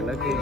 này kia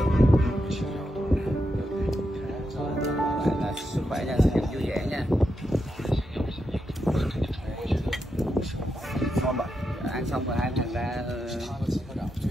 lại là sức khỏe nha sinh nhật vui vẻ nha. Ngon bạn ăn xong rồi hai thằng ra ờ,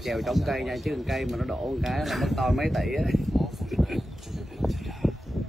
chèo trống cây nha chứ cây mà nó đổ một cái là mất to mấy tỷ á.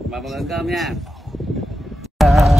Mời mọi người ăn cơm nha. Ờ,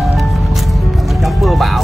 Chống mưa bão bão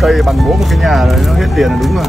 cây bằng bố một cái nhà rồi nó hết tiền là đúng rồi.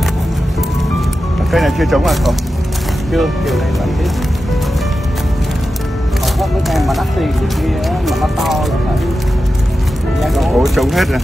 Cây này chưa trống à? Không. Chưa chiều này vẫn còn có mấy cây mà đắt tiền thì kia mà nó to là phải cố cố trống hết rồi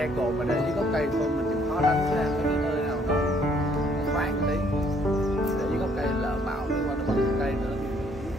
xe cộ mà để dưới gốc cây thôi mình chịu khó đánh ra mấy cái nơi nào nó thoáng tí. Để dưới gốc cây lỡ bão đi qua nó bật cây nữa.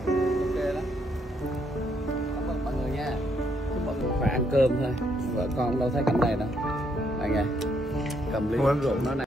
Thì ok lắm. Cảm ơn mọi người nha. Chúc mọi người phải ăn cơm thôi. Vợ con đâu thấy cảnh này đâu. Đây nghe cầm ly em rượu nó này